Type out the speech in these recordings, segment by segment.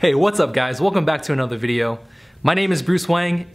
Hey, what's up guys? Welcome back to another video. My name is Bruce Wang.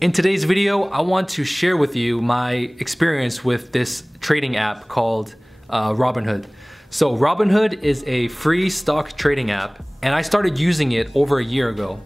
In today's video, I want to share with you my experience with this trading app called uh, Robinhood. So Robinhood is a free stock trading app and I started using it over a year ago.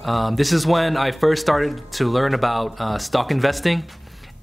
Um, this is when I first started to learn about uh, stock investing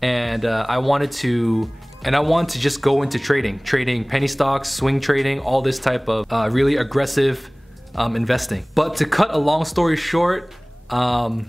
and uh, I wanted to and I want to just go into trading, trading penny stocks, swing trading, all this type of uh, really aggressive um, investing. But to cut a long story short, um,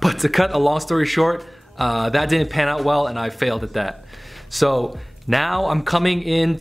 but to cut a long story short, uh, that didn't pan out well and I failed at that. So now I'm coming in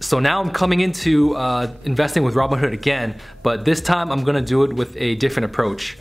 so now I'm coming into uh, investing with Robinhood again, but this time I'm gonna do it with a different approach.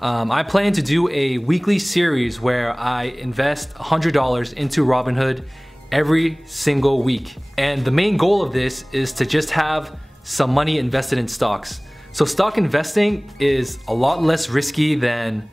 Um, I plan to do a weekly series where I invest $100 into Robinhood every single week. And the main goal of this is to just have some money invested in stocks. So stock investing is a lot less risky than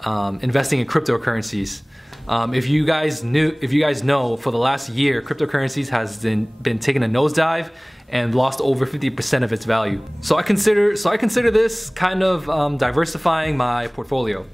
um, investing in cryptocurrencies. Um, if you guys knew, if you guys know, for the last year, cryptocurrencies has been, been taking a nosedive and lost over 50% of its value. So I consider, so I consider this kind of um, diversifying my portfolio.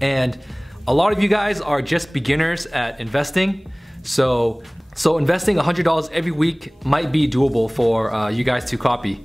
And a lot of you guys are just beginners at investing. So so investing $100 every week might be doable for uh, you guys to copy.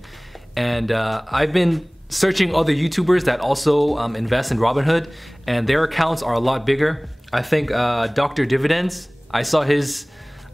And uh, I've been searching other YouTubers that also um, invest in Robinhood and their accounts are a lot bigger. I think uh, Dr. Dividends, I saw his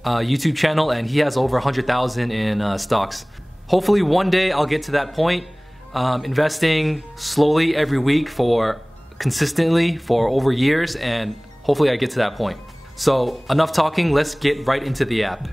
uh, YouTube channel and he has over 100,000 in uh, stocks. Hopefully one day I'll get to that point, um, investing slowly every week for consistently for over years and hopefully I get to that point. So enough talking, let's get right into the app.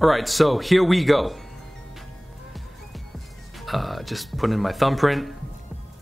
All right, so here we go. Uh, just put in my thumbprint.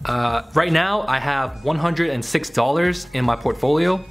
Uh, right now, I have $106 in my portfolio.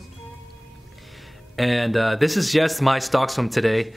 And uh, this is just my stocks from today.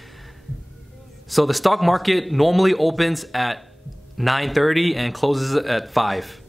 So the stock market normally opens at 9.30 and closes at 5,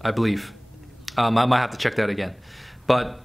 I believe. Um, I might have to check that again. But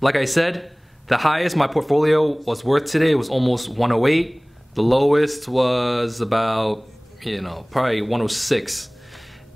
like I said, the highest my portfolio was worth today was almost 108. The lowest was about, you know, probably 106.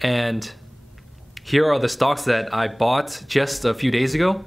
And here are the stocks that I bought just a few days ago.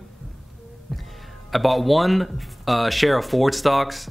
I bought one uh, share of Ford stocks.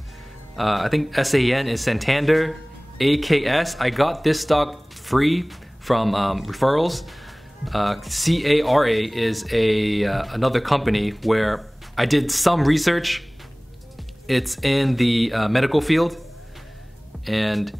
Uh, I think SAN is Santander. AKS, I got this stock free from um, referrals. Uh, CARA is a uh, another company where I did some research. It's in the uh, medical field. And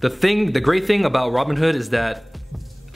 the thing, the great thing about Robinhood is that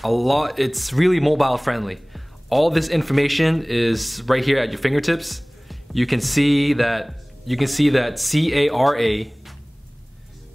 a lot, it's really mobile friendly. All this information is right here at your fingertips. You can see that, you can see that CARA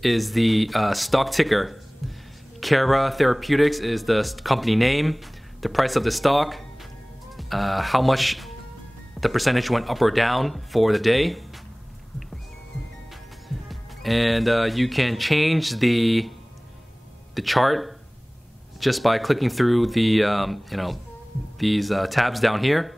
is the uh, stock ticker. Cara Therapeutics is the company name, the price of the stock, uh, how much the percentage went up or down for the day. And uh, you can change the, the chart just by clicking through the, um, you know, these uh, tabs down here.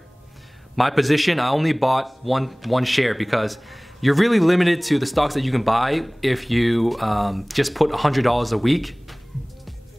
My position, I only bought one, one share because you're really limited to the stocks that you can buy if you um, just put $100 a week.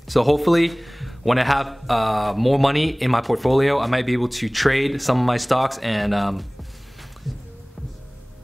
So hopefully when I have uh, more money in my portfolio, I might be able to trade some of my stocks and um,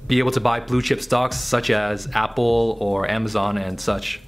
be able to buy blue chip stocks such as Apple or Amazon and such.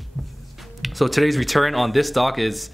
So today's return on this stock is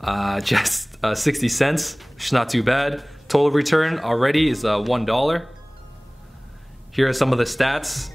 uh, just uh, 60 cents, which is not too bad. Total return already is uh, $1. Here are some of the stats.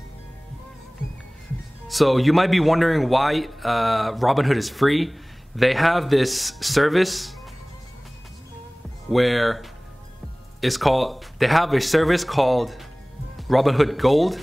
So you might be wondering why uh, Robinhood is free they have this service where it's called, they have a service called Robinhood Gold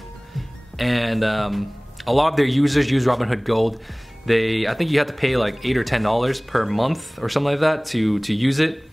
and um, a lot of their users use Robinhood Gold. They, I think you have to pay like eight or ten dollars per month or something like that to to use it.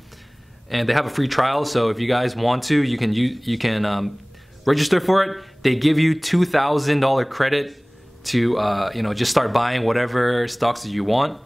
And they have a free trial, so if you guys want to, you can use, you can um, register for it. They give you two thousand dollar credit to uh, you know just start buying whatever stocks that you want.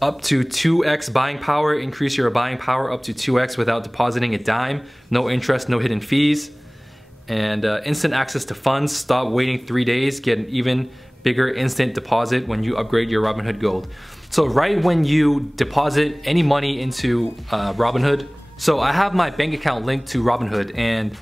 Up to 2x buying power, increase your buying power up to 2x without depositing a dime, no interest, no hidden fees, and uh, instant access to funds, stop waiting three days, get an even bigger instant deposit when you upgrade your Robinhood Gold. So right when you deposit any money into uh, Robinhood, so I have my bank account linked to Robinhood. And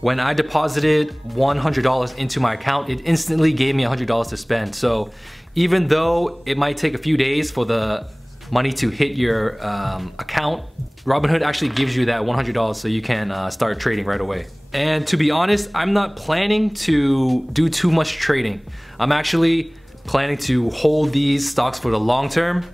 when I deposited $100 into my account, it instantly gave me $100 to spend. So even though it might take a few days for the money to hit your um, account, Robinhood actually gives you that $100 so you can uh, start trading right away. And to be honest, I'm not planning to do too much trading. I'm actually planning to hold these stocks for the long term.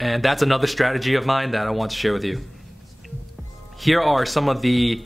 And that's another strategy of mine that I want to share with you. Here are some of the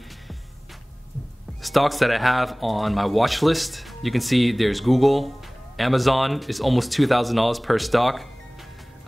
stocks that I have on my watch list. You can see there's Google, Amazon is almost $2,000 per stock.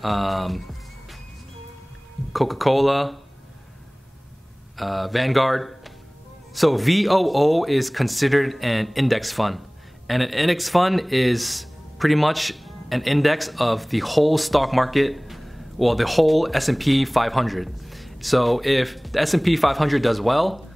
Um, Coca-Cola, uh, Vanguard. So VOO is considered an index fund. And an index fund is pretty much an index of the whole stock market, well, the whole S&P 500. So if the S&P 500 does well,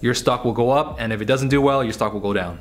your stock will go up, and if it doesn't do well, your stock will go down.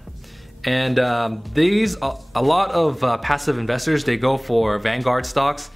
And um, these, a lot of uh, passive investors, they go for Vanguard stocks.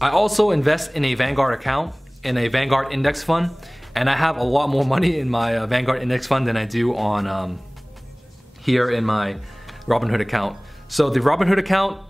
I also invest in a Vanguard account, in a Vanguard index fund, and I have a lot more money in my uh, Vanguard index fund than I do on um, here in my Robinhood account. So the Robinhood account,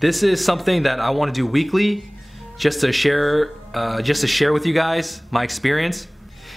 this is something that I want to do weekly, just to share, uh, just to share with you guys my experience.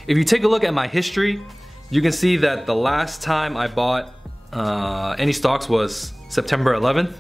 If you take a look at my history, you can see that the last time I bought uh, any stocks was September 11th.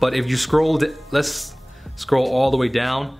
But if you scrolled, let's scroll all the way down.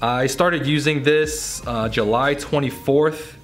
I started using this uh, July 24th,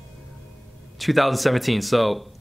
2017. So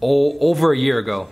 over a year ago.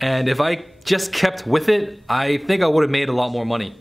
And if I just kept with it, I think I would have made a lot more money.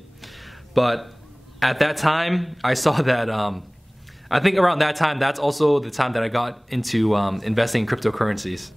But at that time, I saw that, um, I think around that time, that's also the time that I got into um, investing in cryptocurrencies.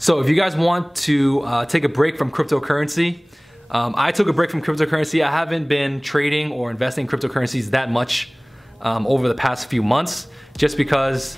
So if you guys want to uh, take a break from cryptocurrency, um, I took a break from cryptocurrency. I haven't been trading or investing in cryptocurrencies that much um, over the past few months, just because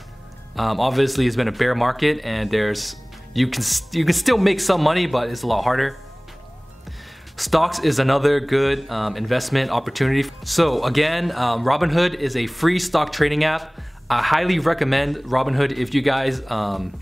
um, obviously it's been a bear market and there's you can you can still make some money, but it's a lot harder. Stocks is another good um, investment opportunity. So again, um, Robinhood is a free stock trading app. I highly recommend Robinhood if you guys, um,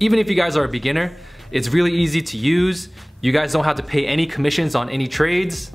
even if you guys are a beginner, it's really easy to use. You guys don't have to pay any commissions on any trades.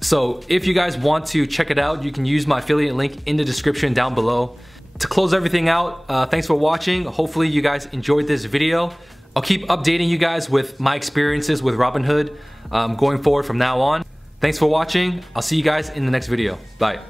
So if you guys want to check it out, you can use my affiliate link in the description down below. To close everything out, uh, thanks for watching. Hopefully you guys enjoyed this video. I'll keep updating you guys with my experiences with Robinhood um, going forward from now on. Thanks for watching. I'll see you guys in the next video. Bye.